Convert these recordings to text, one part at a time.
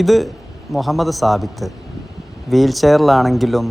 ഇത് മുഹമ്മദ് സാബിത്ത്. വീൽ ചെയറിലാണെങ്കിലും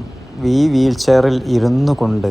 ഈ വീൽ ചെയറിൽ ഇരുന്നു കൊണ്ട്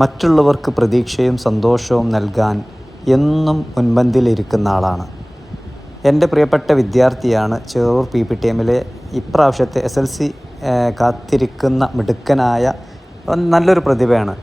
മറ്റുള്ളവർക്ക് പ്രതീക്ഷയും സന്തോഷവും നൽകാൻ എന്നും മുൻപന്തിയിലിരിക്കുന്ന ആളാണ്. എന്റെ പ്രിയപ്പെട്ട വിദ്യാർത്ഥിയാണ് ചെറൂർ പി പി ടി എമ്മിലെ ഇപ്രാവശ്യത്തെ എസ് എൽ സി കാത്തിരിക്കുന്ന മിടുക്കനായ നല്ലൊരു പ്രതിഭയാണ്.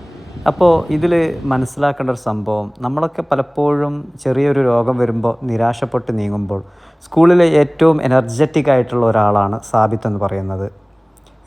അപ്പോൾ ഇതിൽ മനസ്സിലാക്കേണ്ട ഒരു സംഭവം നമ്മളൊക്കെ പലപ്പോഴും ചെറിയൊരു രോഗം വരുമ്പോൾ നിരാശപ്പെട്ട് നീങ്ങുമ്പോൾ സ്കൂളിലെ ഏറ്റവും എനർജറ്റിക് ആയിട്ടുള്ള ഒരാളാണ് സാബിത്ത് എന്ന് പറയുന്നത്.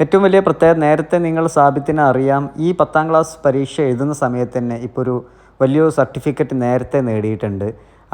ഏറ്റവും വലിയ പ്രത്യേകത നേരത്തെ നിങ്ങൾ സാബിത്തിനെ അറിയാം ഈ പത്താം ക്ലാസ് പരീക്ഷ എഴുതുന്ന സമയത്ത് തന്നെ ഇപ്പോൾ ഒരു വലിയൊരു സർട്ടിഫിക്കറ്റ് നേരത്തെ നേടിയിട്ടുണ്ട്.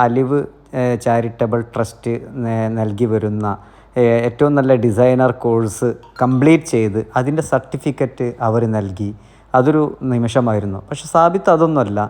അലിവ് ചാരിറ്റബിൾ ട്രസ്റ്റ് നൽകി വരുന്ന ഏറ്റവും നല്ല ഡിസൈനർ കോഴ്സ് കംപ്ലീറ്റ് ചെയ്ത് അതിന്റെ സർട്ടിഫിക്കറ്റ് അവർ നൽകി. അതൊരു നിമിഷമായിരുന്നു. പക്ഷെ സാബിത്ത് അതൊന്നുമല്ല.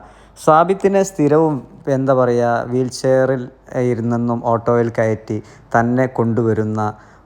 സാബിത്തിനെ സ്ഥിരവും എന്താ പറയുക വീൽ ചെയറിൽ ഇരുന്നെന്നും ഓട്ടോയിൽ കയറ്റി തന്നെ കൊണ്ടുവരുന്ന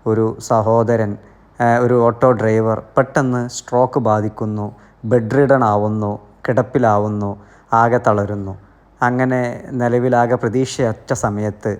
ഒരു സഹോദരൻ ഒരു ഓട്ടോ ഡ്രൈവർ പെട്ടെന്ന് സ്ട്രോക്ക് ബാധിക്കുന്നു ബെഡ് റിഡൺ ആവുന്നു കിടപ്പിലാവുന്നു ആകെ തളരുന്നു. അങ്ങനെ നിലവിലാകെ പ്രതീക്ഷയറ്റ സമയത്ത്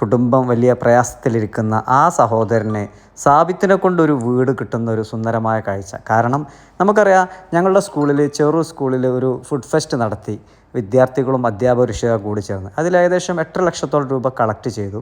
കുടുംബം വലിയ പ്രയാസത്തിലിരിക്കുന്ന ആ സഹോദരനെ സാബിത്തിനെ കൊണ്ടൊരു വീട് കിട്ടുന്ന ഒരു സുന്ദരമായ കാഴ്ച. കാരണം നമുക്കറിയാം ഞങ്ങളുടെ സ്കൂളിൽ ചെറു സ്കൂളിൽ ഒരു ഫുഡ് ഫെസ്റ്റ് നടത്തി. വിദ്യാർത്ഥികളും അധ്യാപക കൂടി ചേർന്ന്. അതിൽ ഏകദേശം എട്ടര ലക്ഷത്തോളം രൂപ കളക്ട് ചെയ്തു.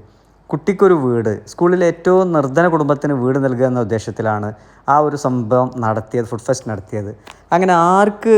കുട്ടിക്കൊരു വീട് സ്കൂളിലെ ഏറ്റവും നിർധന കുടുംബത്തിന് വീട് നൽകുക എന്ന ഉദ്ദേശത്തിലാണ് ആ ഒരു സംഭവം നടത്തിയത് ഫുഡ് ഫെസ്റ്റ് നടത്തിയത്. അങ്ങനെ ആർക്ക്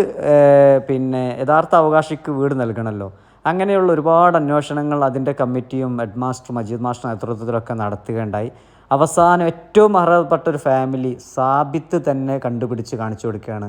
പിന്നെ യഥാർത്ഥ അവകാശിക്ക് വീട് നൽകണമല്ലോ അങ്ങനെയുള്ള ഒരുപാട് അന്വേഷണങ്ങൾ അതിന്റെ കമ്മിറ്റിയും ഹെഡ് മാസ്റ്റർ മജീദ് മാസ്റ്റർ നേതൃത്വത്തിലൊക്കെ നടത്തുകയുണ്ടായി. അവസാനം ഏറ്റവും അർഹതപ്പെട്ട ഒരു ഫാമിലി സാബിത്ത് തന്നെ കണ്ടുപിടിച്ച് കാണിച്ചു കൊടുക്കുകയാണ്.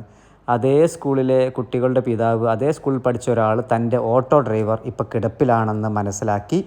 അതേ സ്കൂളിലെ കുട്ടികളുടെ പിതാവ് അതേ സ്കൂളിൽ പഠിച്ച ഒരാൾ തന്റെ ഓട്ടോ ഡ്രൈവർ ഇപ്പോൾ കിടപ്പിലാണെന്ന് മനസ്സിലാക്കി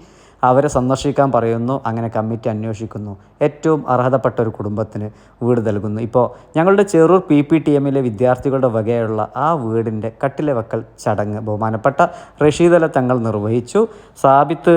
അവരെ സന്ദർശിക്കാൻ പറയുന്നു അങ്ങനെ കമ്മിറ്റി അന്വേഷിക്കുന്നു. ഏറ്റവും അർഹതപ്പെട്ട ഒരു കുടുംബത്തിന് വീട് നൽകുന്നു. ഇപ്പോൾ ഞങ്ങളുടെ ചെറൂർ പി പി ടി എമ്മിലെ വിദ്യാർത്ഥികളുടെ വകയുള്ള ആ വീടിന്റെ കട്ടിലെ വെക്കൽ ചടങ്ങ് ബഹുമാനപ്പെട്ട റഷീദല തങ്ങൾ നിർവഹിച്ചു. സാബിത്ത്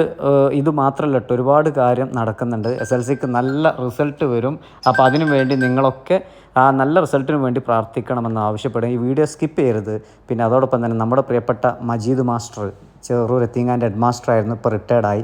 ഇത് മാത്രമല്ല ഒരുപാട് കാര്യം നടക്കുന്നുണ്ട്. എസ് എൽ സിക്ക് നല്ല റിസൾട്ട് വരും. അപ്പോൾ അതിനു വേണ്ടി നിങ്ങളൊക്കെ ആ നല്ല റിസൾട്ടിന് വേണ്ടി പ്രാർത്ഥിക്കണമെന്ന് ആവശ്യപ്പെടും. ഈ വീഡിയോ സ്കിപ്പ് ചെയ്യരുത്. പിന്നെ അതോടൊപ്പം തന്നെ നമ്മുടെ പ്രിയപ്പെട്ട മജീദ് മാസ്റ്റർ ചെറൂർ എത്തിങ്ങാന്റെ ഹെഡ് മാസ്റ്റർ ആയിരുന്നു ഇപ്പോൾ റിട്ടയർഡായി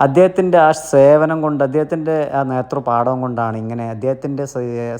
അദ്ദേഹത്തിന്റെ ആ സേവനം കൊണ്ട് അദ്ദേഹത്തിന്റെ ആ നേതൃപാഠം കൊണ്ടാണ് ഇങ്ങനെ അദ്ദേഹത്തിന്റെ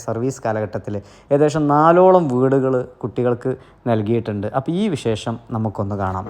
സർവീസ് കാലഘട്ടത്തിൽ ഏകദേശം നാലോളം വീടുകൾ കുട്ടികൾക്ക് നൽകിയിട്ടുണ്ട്. അപ്പോൾ ഈ വിശേഷം നമുക്കൊന്ന് കാണാം.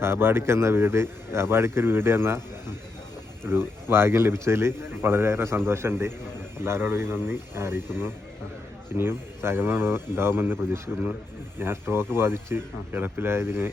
സാബാടിക്ക് എന്ന വീട് സാബാടിക്ക് ഒരു വീട് എന്ന ഒരു ഭാഗ്യം ലഭിച്ചതിൽ വളരെയേറെ സന്തോഷമുണ്ട്. എല്ലാവരോടും ഈ നന്ദി അറിയിക്കുന്നു. ഇനിയും സഹകരണം ഉണ്ടാവുമെന്ന് പ്രതീക്ഷിക്കുന്നു. ഞാൻ സ്ട്രോക്ക് ബാധിച്ച് കിടപ്പിലായതിന്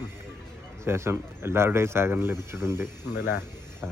ശേഷം എല്ലാവരുടെയും സഹകരണം ലഭിച്ചിട്ടുണ്ട്. ഉണ്ടല്ലേ?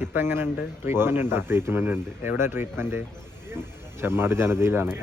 ഇപ്പം എങ്ങനെയുണ്ട് ട്രീറ്റ്മെന്റ് ഉണ്ടോ ട്രീറ്റ്മെന്റ് ഉണ്ട്. എവിടെ ട്രീറ്റ്മെന്റ് ചെമ്മാട് ജനതയിലാണ്.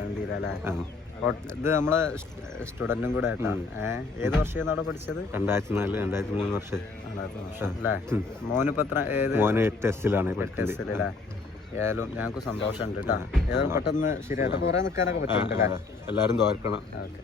ഇത് നമ്മളെ സ്റ്റുഡന്റും കൂടെ ഏത് വർഷമാണ് അവിടെ പഠിച്ചത്? രണ്ടായിരത്തി നാല് രണ്ടായിരത്തി മൂന്ന് വർഷം അല്ലേ? മോനിപ്പോ എത്ര ഏത്? മോന് ടെസ്റ്റിലാണ് ടെസ്റ്റിലല്ലേ ഏതായാലും ഞങ്ങൾക്ക് സന്തോഷമുണ്ട് കേട്ടോ ഏതായാലും പെട്ടെന്ന് ശരിയായിട്ട് കുറെ നിൽക്കാനൊക്കെ പറ്റുന്നുണ്ട് എല്ലാവരും തോർക്കണം ഓക്കെ.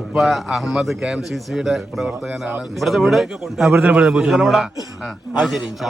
ഉപ്പ അഹമ്മദ് കെ എം സി സിയുടെ പ്രവർത്തകനാണ്. ആ.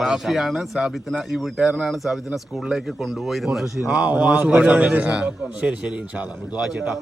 റാഫിയാണ് സാബിത്തിന ഈ വീട്ടുകാരനാണ് സാബിത്തിന സ്കൂളിലേക്ക് കൊണ്ടുപോയിരുന്നത്. ശരി. ശരി ഇൻഷാല്ല ദുആ ചെയ്യട്ടാ.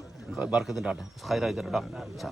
ബർക്കത്തിന്റെ ഹൈറായി തരട്ടാ. ഇൻഷാ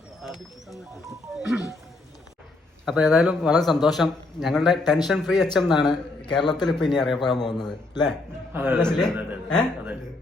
അപ്പോൾ ഏതായാലും വളരെ സന്തോഷം. ഞങ്ങളുടെ ടെൻഷൻ ഫ്രീ എച്ച് എന്നാണ് കേരളത്തിൽ ഇപ്പൊ ഇനി അറിയപ്പെടാൻ പോകുന്നത്. അല്ലേ?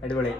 അടിപൊളി.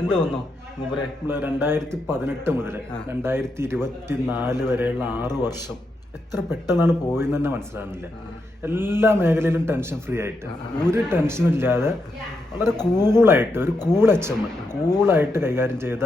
എന്ത് തോന്നുന്നു? മൂപ്പരെ നമ്മൾ രണ്ടായിരത്തി പതിനെട്ട് മുതൽ രണ്ടായിരത്തി ഇരുപത്തി നാല് വരെയുള്ള ആറ് വർഷം എത്ര പെട്ടെന്നാണ് പോയെന്ന് തന്നെ മനസ്സിലാകുന്നില്ല. എല്ലാ മേഖലയിലും ടെൻഷൻ ഫ്രീ ആയിട്ട്. ഒരു ടെൻഷനും ഇല്ലാതെ വളരെ കൂളായിട്ട് ഒരു കൂൾ എച്ച് എം കൂളായിട്ട് കൈകാര്യം ചെയ്ത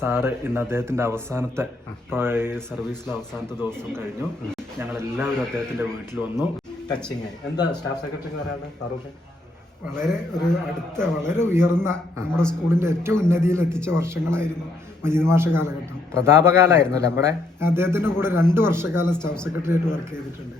സാറ് ഇന്ന് അദ്ദേഹത്തിന്റെ അവസാനത്തെ സർവീസിലെ അവസാനത്തെ ദിവസം കഴിഞ്ഞു. ഞങ്ങൾ എല്ലാവരും അദ്ദേഹത്തിന്റെ വീട്ടിൽ വന്നു. ടച്ചിങ്. എന്താ സ്റ്റാഫ് സെക്രട്ടറി പറയാണ് ഫാറൂഖ്? വളരെ ഒരു അടുത്ത വളരെ ഉയർന്ന നമ്മുടെ സ്കൂളിന്റെ ഏറ്റവും ഉന്നതിയിൽ എത്തിച്ച വർഷങ്ങളായിരുന്നു മജീദ് മാഷ കാലഘട്ടം. പ്രതാപകാലായിരുന്നു നമ്മുടെ? അദ്ദേഹത്തിന്റെ കൂടെ രണ്ട് വർഷക്കാലം സ്റ്റാഫ് സെക്രട്ടറി ആയിട്ട് വർക്ക് ചെയ്തിട്ടുണ്ട്.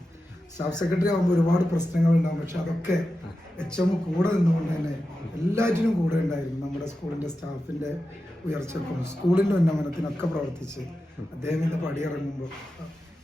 സ്റ്റാഫ് സെക്രട്ടറി ആകുമ്പോൾ ഒരുപാട് പ്രശ്നങ്ങൾ ഉണ്ടാകും പക്ഷെ അതൊക്കെ എച്ച് എം കൂടെ നിന്നുകൊണ്ട് തന്നെ എല്ലാറ്റിനും കൂടെ ഉണ്ടായിരുന്നു നമ്മുടെ സ്കൂളിന്റെ സ്റ്റാഫിന്റെ ഉയർച്ചക്കും സ്കൂളിന്റെ ഉന്നമനത്തിനൊക്കെ പ്രവർത്തിച്ച് അദ്ദേഹം ഇന്ന് പടിയിറങ്ങുമ്പോൾ.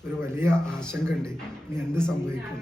ഒരു വലിയ ആശങ്ക ഉണ്ട് ഇനി എന്ത് സംഭവിക്കും?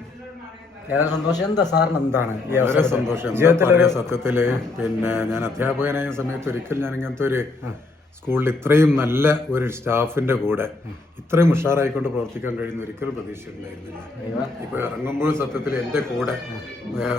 സന്തോഷം? എന്താ സാറിന് എന്താണ് വളരെ? സന്തോഷം. എന്താ സത്യത്തിൽ? പിന്നെ ഞാൻ അധ്യാപകനായ സമയത്ത് ഒരിക്കൽ ഞാൻ ഇങ്ങനത്തെ ഒരു സ്കൂളിൽ ഇത്രയും നല്ല ഒരു സ്റ്റാഫിന്റെ കൂടെ ഇത്രയും ഉഷാറായിക്കൊണ്ട് പ്രവർത്തിക്കാൻ കഴിയുന്ന ഒരിക്കലും പ്രതീക്ഷിച്ചിട്ടുണ്ടായിരുന്നില്ല. ഇപ്പൊ ഇറങ്ങുമ്പോൾ സത്യത്തിൽ എന്റെ കൂടെ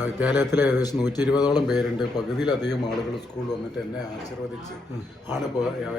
വിദ്യാലയത്തിലെ ഏകദേശം നൂറ്റി ഇരുപതോളം പേരുണ്ട്. പകുതിയിലധികം ആളുകൾ സ്കൂളിൽ വന്നിട്ട് എന്നെ ആശീർവദിച്ച് ആണ്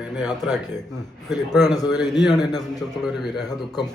എന്നെ യാത്രയാക്കിയത് അതിൽ ഇപ്പോഴാണ് സത്യത്തിൽ ഇനിയാണ് എന്നെ സംബന്ധിച്ചിടത്തോളം ഒരു വിരഹ ദുഃഖം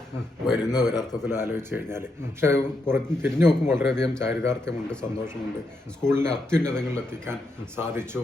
വരുന്ന ഒരർത്ഥത്തിൽ ആലോചിച്ച് കഴിഞ്ഞാൽ പക്ഷെ തിരിഞ്ഞു നോക്കുമ്പോൾ വളരെയധികം ചാരിതാർത്ഥ്യമുണ്ട് സന്തോഷമുണ്ട്. സ്കൂളിനെ അത്യുന്നതങ്ങളിൽ എത്തിക്കാൻ സാധിച്ചു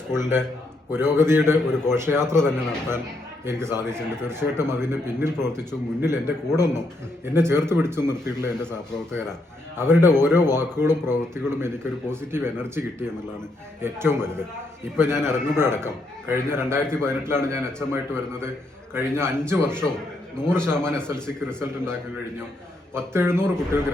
സ്കൂളിന്റെ പുരോഗതിയുടെ ഒരു ഘോഷയാത്ര തന്നെ നടത്താൻ എനിക്ക് സാധിച്ചിട്ടുണ്ട്. തീർച്ചയായിട്ടും അതിന്റെ പിന്നിൽ പ്രവർത്തിച്ചു മുന്നിൽ എന്റെ കൂടെ ഒന്നും എന്നെ ചേർത്ത് പിടിച്ചു നിർത്തിയിട്ടുള്ള എന്റെ സഹപ്രവർത്തകരാണ് അവരുടെ ഓരോ വാക്കുകളും പ്രവൃത്തികളും എനിക്കൊരു പോസിറ്റീവ് എനർജി കിട്ടി എന്നുള്ളതാണ് ഏറ്റവും വലുത്. ഇപ്പൊ ഞാൻ ഇറങ്ങുമ്പോഴടക്കം കഴിഞ്ഞ രണ്ടായിരത്തി പതിനെട്ടിലാണ് ഞാൻ ആയിട്ട് വരുന്നത്. കഴിഞ്ഞ അഞ്ച് വർഷവും നൂറ് ശതമാനം എസ് എൽ സിക്ക് റിസൾട്ട് ഉണ്ടാക്കാൻ കഴിഞ്ഞു. പത്ത് എഴുന്നൂറ് കുട്ടികൾക്ക്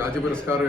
രാജ്യ പുരസ്കാർ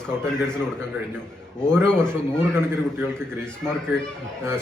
സ്കൗട്ട് ആൻഡ് ഗൈഡ്സിൽ കൊടുക്കാൻ കഴിഞ്ഞു. ഓരോ വർഷവും നൂറുകണക്കിന് കുട്ടികൾക്ക് ഗ്രേസ് മാർക്ക്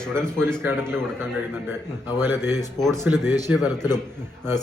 സ്റ്റുഡൻസ് പോലീസ് കാഡറ്റിൽ കൊടുക്കാൻ കഴിയുന്നുണ്ട്. അതുപോലെ സ്പോർട്സിൽ ദേശീയ തലത്തിലും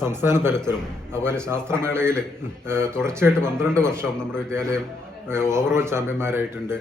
സംസ്ഥാന തലത്തിലും അതുപോലെ ശാസ്ത്രമേളയിൽ തുടർച്ചയായിട്ട് പന്ത്രണ്ട് വർഷം നമ്മുടെ വിദ്യാലയം ഓവറോൾ ചാമ്പ്യന്മാരായിട്ടുണ്ട്.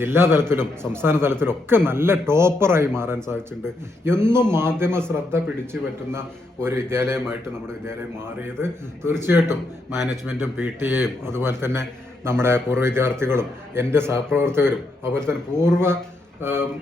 ജില്ലാ തലത്തിലും സംസ്ഥാന തലത്തിലും ഒക്കെ നല്ല ടോപ്പറായി മാറാൻ സാധിച്ചിട്ടുണ്ട്. എന്നും മാധ്യമ ശ്രദ്ധ പിടിച്ചു പറ്റുന്ന ഒരു വിദ്യാലയമായിട്ട് നമ്മുടെ വിദ്യാലയം മാറിയത് തീർച്ചയായിട്ടും മാനേജ്മെന്റും പി ടി എയും അതുപോലെ തന്നെ നമ്മുടെ പൂർവ വിദ്യാർത്ഥികളും എന്റെ സഹപ്രവർത്തകരും അതുപോലെ തന്നെ പൂർവ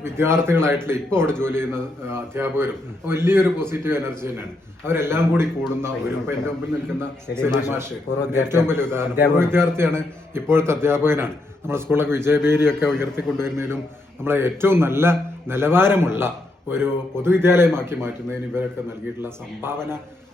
വിദ്യാർത്ഥികളായിട്ടുള്ള ഇപ്പോൾ അവിടെ ജോലി ചെയ്യുന്ന അധ്യാപകരും വലിയൊരു പോസിറ്റീവ് എനർജി തന്നെയാണ്. അവരെല്ലാം കൂടി കൂടുന്ന ഒരു എന്റെ മുമ്പിൽ നിൽക്കുന്ന സിനിമാഷ് ഏറ്റവും വലിയ ഉദാഹരണം. ഒരു വിദ്യാർത്ഥിയാണ് ഇപ്പോഴത്തെ അധ്യാപകനാണ്. നമ്മുടെ സ്കൂളൊക്കെ വിജയബേരിയൊക്കെ ഉയർത്തിക്കൊണ്ടുവരുന്നതിലും നമ്മളെ ഏറ്റവും നല്ല നിലവാരമുള്ള ഒരു പൊതുവിദ്യാലയമാക്കി മാറ്റുന്നതിന് ഇവരൊക്കെ നൽകിയിട്ടുള്ള സംഭാവന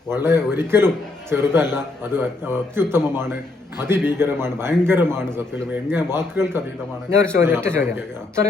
വളരെ ഒരിക്കലും ചെറുതല്ല. അത് അത്യുത്തമമാണ് അതിഭീകരമാണ് ഭയങ്കരമാണ് സത്യത്തിലും. എങ്ങനെ വാക്കുകൾക്ക് അതീതമാണ്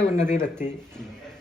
ഉന്നതിയിലെത്തി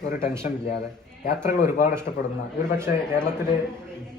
ഒരു ടെൻഷൻ ഇല്ലാതെ യാത്രകൾ ഒരുപാട് ഇഷ്ടപ്പെടുന്ന ഒരു പക്ഷേ കേരളത്തിൽ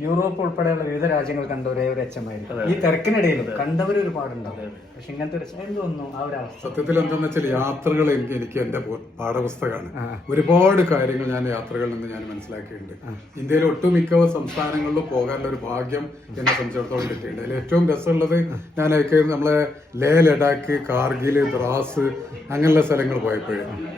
യൂറോപ്പ് ഉൾപ്പെടെയുള്ള വിവിധ രാജ്യങ്ങൾ കണ്ട ഒരേ ഒരു എച്ചമായിരിക്കും ഈ തിരക്കിനിടയിലും കണ്ടവർ ഒരുപാടുണ്ടാവും പക്ഷെ ഇങ്ങനത്തെ ഒരു എന്ത് തോന്നുന്നു ആ ഒരു അവസ്ഥ. സത്യത്തിൽ എന്താണെന്ന് വെച്ചാൽ യാത്രകൾ എനിക്ക് എനിക്ക് എന്റെ പാഠപുസ്തകമാണ് ഒരുപാട് കാര്യങ്ങൾ ഞാൻ യാത്രകളിൽ നിന്ന് ഞാൻ മനസ്സിലാക്കിയിട്ടുണ്ട്. ഇന്ത്യയിലെ ഒട്ടുമിക്ക സംസ്ഥാനങ്ങളിലും പോകാനുള്ള ഒരു ഭാഗ്യം എന്നെ സംബന്ധിച്ചിടത്തോളം കിട്ടിയിട്ടുണ്ട്. അതിൽ ഏറ്റവും രസമുള്ളത് ഞാനൊക്കെ നമ്മളെ ലേ ലഡാക്ക് കാർഗിൽ ദ്രാസ് അങ്ങനെയുള്ള സ്ഥലങ്ങൾ പോയപ്പോഴും.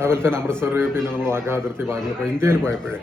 അതുപോലെ തന്നെ അമൃത്സർ പിന്നെ നമ്മൾ വാഗാതിർത്തി ഭാഗങ്ങൾ ഇന്ത്യയിൽ പോയപ്പോഴേ.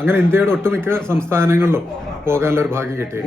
അങ്ങനെ ഇന്ത്യയുടെ ഒട്ടുമിക്ക സംസ്ഥാനങ്ങളിലും പോകാനുള്ള ഒരു ഭാഗ്യം കിട്ടി.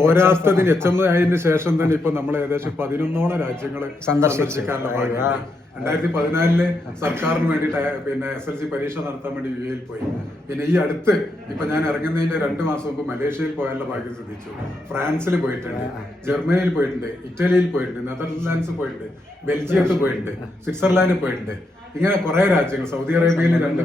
പോരാത്തതിന് എച്ച് എം ആയതിനു ശേഷം തന്നെ ഇപ്പൊ നമ്മൾ ഏകദേശം പതിനൊന്നോളം രാജ്യങ്ങൾ സന്ദർശിക്കാനുള്ള ഭാഗ്യം രണ്ടായിരത്തി പതിനാലിൽ സർക്കാരിന് വേണ്ടിയിട്ട് പിന്നെ എസ് എൽ സി പരീക്ഷ നടത്താൻ വേണ്ടി യു എയിൽ പോയി. പിന്നെ ഈ അടുത്ത് ഇപ്പൊ ഞാൻ ഇറങ്ങുന്നതിന്റെ രണ്ട് മാസം മുമ്പ് മലേഷ്യയിൽ പോയാലുള്ള ഭാഗ്യം ശ്രദ്ധിച്ചു. ഫ്രാൻസിൽ പോയിട്ടുണ്ട് ജർമ്മനിയിൽ പോയിട്ടുണ്ട് ഇറ്റലിയിൽ പോയിട്ടുണ്ട് നെതർലാൻഡ്സ് പോയിട്ടുണ്ട് ബെൽജിയത്ത് പോയിട്ടുണ്ട് സ്വിറ്റ്സർലാൻഡിൽ പോയിട്ടുണ്ട്. ഇങ്ങനെ കുറെ രാജ്യങ്ങൾ. സൗദി അറേബ്യയിൽ രണ്ട്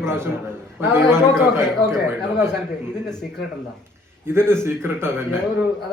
പ്രാവശ്യം. ഇതിന്റെ സീക്രട്ട് എന്താ? ഇതിന്റെ സീക്രട്ട് അതന്നെ.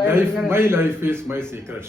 Life my life is my secret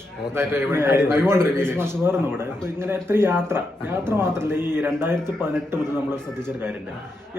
വേറെ ഇവിടെ. ഇപ്പൊ ഇങ്ങനെ എത്ര യാത്ര. യാത്ര മാത്രമല്ല ഈ രണ്ടായിരത്തി പതിനെട്ട് മുതൽ നമ്മൾ ശ്രദ്ധിച്ചൊരു കാര്യമില്ല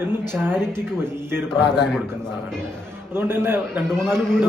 എന്നും ചാരിറ്റിക്ക് വലിയൊരു പ്രാധാന്യം കൊടുക്കുന്നതാണ് അതുകൊണ്ട് തന്നെ രണ്ടു മൂന്നാൽ വീട്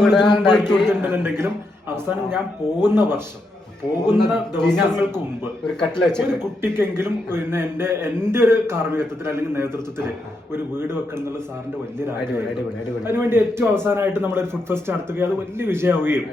കൊടുത്തിട്ടുണ്ടെങ്കിലും അവസാനം ഞാൻ പോകുന്ന വർഷം പോകുന്ന ദിവസങ്ങൾക്ക് മുമ്പ് ഒരു കട്ടിൽ വെച്ച് ഒരു കുട്ടിക്കെങ്കിലും പിന്നെ എന്റെ എന്റെ ഒരു കാർമ്മികത്വത്തിൽ അല്ലെങ്കിൽ നേതൃത്വത്തിൽ ഒരു വീട് വെക്കണം എന്നുള്ള സാറിന്റെ വലിയൊരു ആഗ്രഹം അതിനുവേണ്ടി ഏറ്റവും അവസാനമായിട്ട് നമ്മൾ ഒരു ഫുഡ് ഫെസ്റ്റ് നടത്തുകയും അത് വലിയ വിജയമാവുകയും.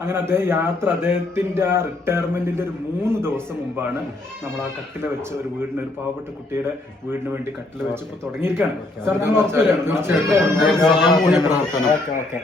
അങ്ങനെ അദ്ദേഹം യാത്ര അദ്ദേഹത്തിന്റെ ആ റിട്ടയർമെന്റിന്റെ ഒരു മൂന്ന് ദിവസം മുമ്പാണ് നമ്മൾ ആ കട്ടില വെച്ച് ഒരു വീടിന് ഒരു പാവപ്പെട്ട കുട്ടിയുടെ വീടിന് വേണ്ടി കട്ടില വെച്ച് ഇപ്പൊ തുടങ്ങിയിരിക്കുകയാണ്.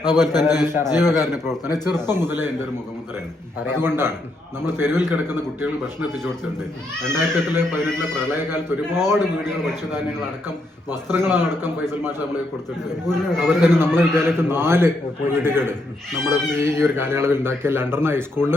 അതുപോലെ തന്നെ ജീവകാരുണ്യ പ്രവർത്തനം. ചെറുപ്പം മുതലേ എന്റെ ഒരു മുഖമുദ്രയാണ് അതുകൊണ്ടാണ് നമ്മൾ തെരുവിൽ കിടക്കുന്ന കുട്ടികൾ ഭക്ഷണം എത്തിച്ചു കൊടുത്തിട്ടുണ്ട് രണ്ടായിരത്തി എട്ടിലെ പതിനെട്ടിലെ പ്രളയകാലത്ത് ഒരുപാട് വീടുകൾ ഭക്ഷ്യധാന്യങ്ങൾ അടക്കം വസ്ത്രങ്ങളടക്കം ഫൈസൽ മാഷ് നമ്മൾ കൊടുത്തിട്ടുണ്ട്. അതുപോലെ തന്നെ നമ്മുടെ വിദ്യാലയത്തിൽ നാല് വീടുകൾ നമ്മുടെ ഈ ഒരു കാലയളവിൽ ഉണ്ടാക്കിയ ലണ്ടൻ ഹൈസ്കൂളിൽ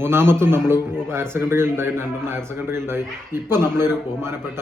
മൂന്നാമത്തും നമ്മൾ ഹയർ സെക്കൻഡറിയിൽ ഉണ്ടായി ലണ്ടൻ ഹയർ സെക്കൻഡറിയിൽ ഉണ്ടായി. ഇപ്പൊ നമ്മളൊരു ബഹുമാനപ്പെട്ട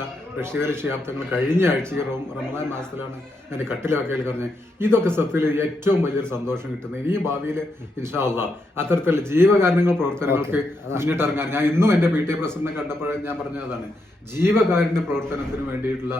ശിയാബ്ദങ്ങൾ കഴിഞ്ഞ ആഴ്ച റമദാൻ മാസത്തിലാണ് എന്റെ കട്ടിലൊക്കെ പറഞ്ഞ് ഇതൊക്കെ സത്യത്തിൽ ഏറ്റവും വലിയൊരു സന്തോഷം കിട്ടുന്നത് ഇനി ഭാവിയിൽ ഇൻഷാ അള്ളാ അത്തരത്തിൽ ജീവകാരുണ്യങ്ങൾ പ്രവർത്തനങ്ങൾക്ക് മുന്നിട്ടിറങ്ങാൻ. ഞാൻ ഇന്നും എന്റെ പി ടി പ്രസിഡന്റ് പ്രസിഡന്റിനെ കണ്ടപ്പോഴേ ഞാൻ പറഞ്ഞതാണ് ജീവകാരുണ്യ പ്രവർത്തനത്തിന് വേണ്ടിയിട്ടുള്ള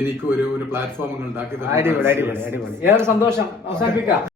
എനിക്ക് ഒരു ഒരു പ്ലാറ്റ്ഫോമുകൾ ഉണ്ടാക്കി സന്തോഷം.